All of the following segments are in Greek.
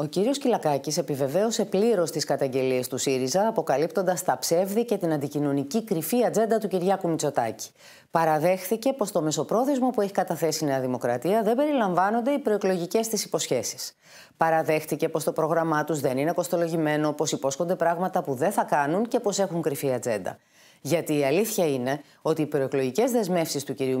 Ο κύριος Κυλακάκης επιβεβαίωσε πλήρως τις καταγγελίες του ΣΥΡΙΖΑ, αποκαλύπτοντας τα ψεύδη και την αντικοινωνική κρυφή ατζέντα του Κυριάκου Μητσοτάκη. Παραδέχθηκε πως στο μεσοπρόθεσμο που έχει καταθέσει η Νέα Δημοκρατία δεν περιλαμβάνονται οι προεκλογικές της υποσχέσεις. Παραδέχτηκε πως το πρόγραμμά τους δεν είναι κοστολογημένο, πως υπόσχονται πράγματα που δεν θα κάνουν και πως έχουν κρυφή ατζέντα. Γιατί η αλήθεια είναι ότι οι προεκλογικές δεσμεύσεις του κυρίου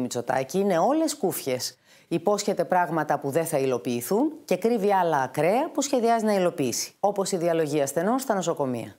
Μητσοτάκη είναι όλες κούφιες υπόσχεται πράγματα που δεν θα υλοποιηθούν και κρύβει άλλα ακραία που σχεδιάζει να υλοποιήσει, όπως η διαλογή ασθενών στα νοσοκομεία.